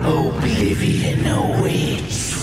Oblivion awaits.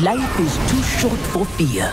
Life is too short for fear.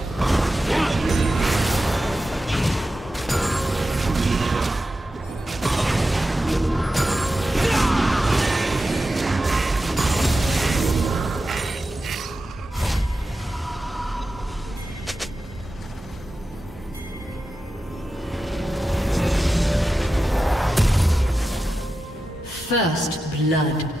First blood.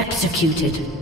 Executed.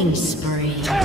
Killing spree.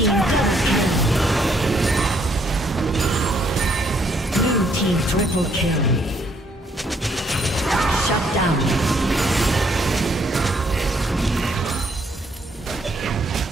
Team double kill. Blue team triple kill. Shut down.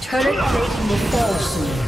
Turret plate will fall soon.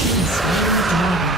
Blue team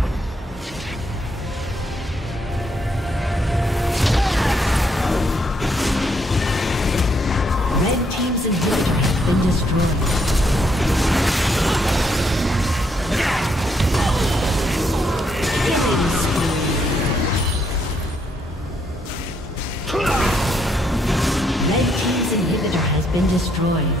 Destroyed.